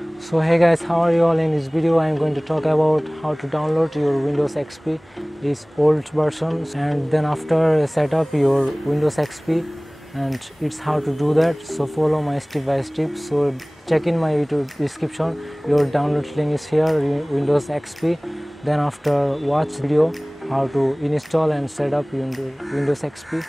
So hey guys, how are you all? In this video I am going to talk about how to download your Windows XP, its old versions and then after set up your Windows XP and it's how to do that. So follow my step by step. So check in my YouTube description, your download link is here, Windows XP. Then after watch video how to install and set up Windows XP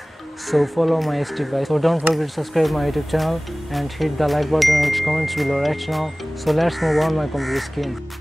so follow my by so don't forget to subscribe my youtube channel and hit the like button and comments below right now. So let's move on my computer screen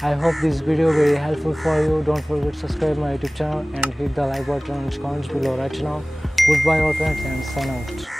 I hope this video very helpful for you. Don't forget to subscribe my YouTube channel and hit the like button and comments below right now. Goodbye all friends and sign out.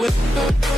with